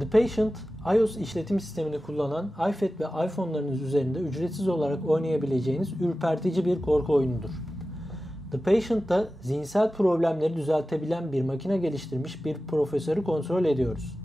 The Patient, iOS işletim sistemini kullanan iPad ve iPhone'larınız üzerinde ücretsiz olarak oynayabileceğiniz ürpertici bir korku oyunudur. The Patient'ta zihinsel problemleri düzeltebilen bir makine geliştirmiş bir profesörü kontrol ediyoruz.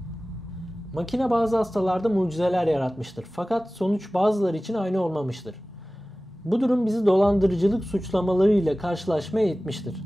Makine bazı hastalarda mucizeler yaratmıştır fakat sonuç bazıları için aynı olmamıştır. Bu durum bizi dolandırıcılık suçlamalarıyla karşılaşmaya itmiştir.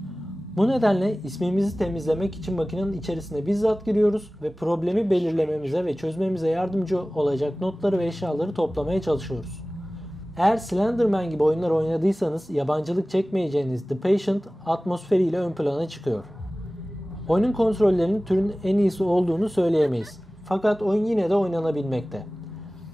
Bu nedenle ismimizi temizlemek için makinenin içerisine bizzat giriyoruz ve problemi belirlememize ve çözmemize yardımcı olacak notları ve eşyaları toplamaya çalışıyoruz. Eğer Slenderman gibi oyunlar oynadıysanız yabancılık çekmeyeceğiniz The Patient atmosferiyle ön plana çıkıyor. Oyunun kontrollerinin türün en iyisi olduğunu söyleyemeyiz. Fakat oyun yine de oynanabilmekte.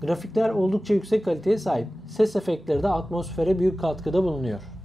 Grafikler oldukça yüksek kaliteye sahip. Ses efektleri de atmosfere büyük katkıda bulunuyor.